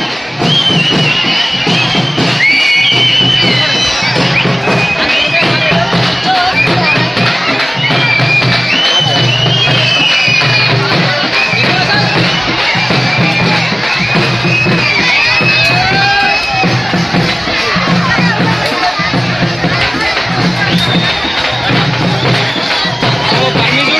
Música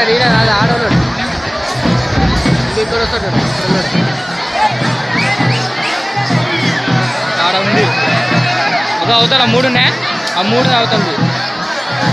విజయనాడు ఈడ కాదు ఆడోన్నాడు ఇక్కడ వస్తాడు ఆడ ఉంది. ఒక అవతల మూడు ఉన్నాయి. ఆ మూడు అవుతుంది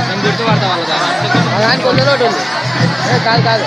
నేను గుర్తుపడతా వాళ్ళ దాని ఉంది. ఏ, కాదు. కాదు.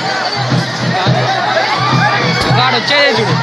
ఒక ఆడ వచ్చేదే చూడు.